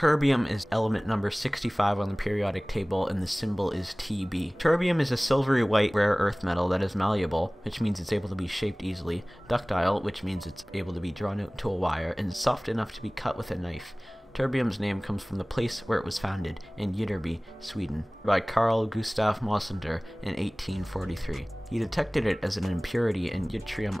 Terbium is element number 65 on the periodic table and the symbol is Tb. Terbium is a silvery white rare earth metal that is malleable, which means it's able to be shaped easily, ductile, which means it's able to be drawn out to a wire, and soft enough to be cut with a knife. Terbium's name comes from the place where it was founded, in Ytterby, Sweden, by Carl Gustaf Mosander in 1843. He detected it as an impurity in yttrium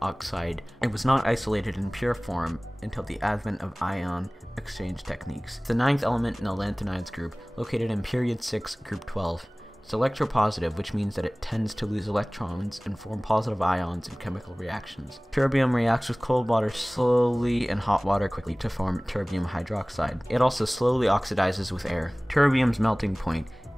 oxide. It was not isolated in pure form until the advent of ion exchange techniques. The ninth element in the lanthanides group, located in period 6, group 12. It's electropositive, which means that it tends to lose electrons and form positive ions in chemical reactions. Terbium reacts with cold water slowly and hot water quickly to form terbium hydroxide. It also slowly oxidizes with air. Terbium's melting point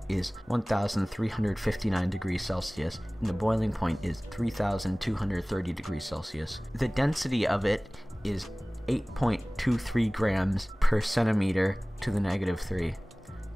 is 1359 degrees Celsius and the boiling point is 3230 degrees Celsius. The density of it is 8.23 grams per centimeter to the negative 3.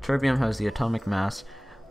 Terbium has the atomic mass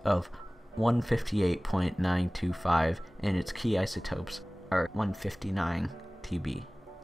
of 158.925 and its key isotopes are 159 Tb.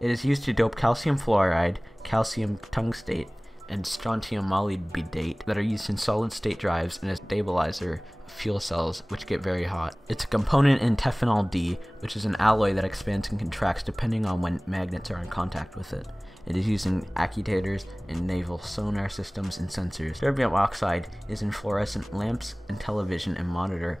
It is used to dope calcium fluoride, calcium tungstate, and strontium molybdate that are used in solid state drives and a stabilizer of fuel cells which get very hot. It's a component in Terfenol D, which is an alloy that expands and contracts depending on when magnets are in contact with it. It is used in actuators and naval sonar systems and sensors. Terbium oxide is in fluorescent lamps and television and monitor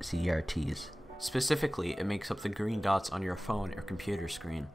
CRTs. Specifically, it makes up the green dots on your phone or computer screen.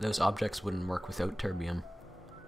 Those objects wouldn't work without terbium.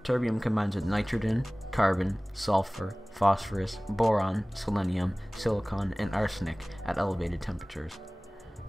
Terbium combines with nitrogen, carbon, sulfur, phosphorus, boron, selenium, silicon, and arsenic at elevated temperatures.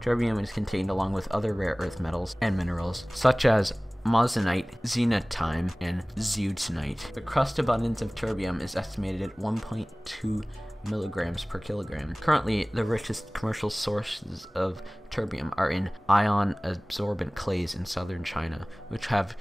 Terbium is contained along with other rare earth metals and minerals, such as monazite, xenotime, and zeutonite. The crust abundance of terbium is estimated at 1.2 milligrams per kilogram. Currently, the richest commercial sources of terbium are in ion absorbent clays in southern China, which have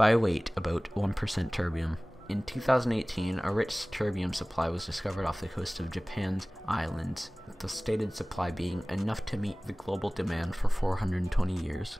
by weight about 1% terbium. In 2018, a rich terbium supply was discovered off the coast of Japan's islands, with the stated supply being enough to meet the global demand for 420 years.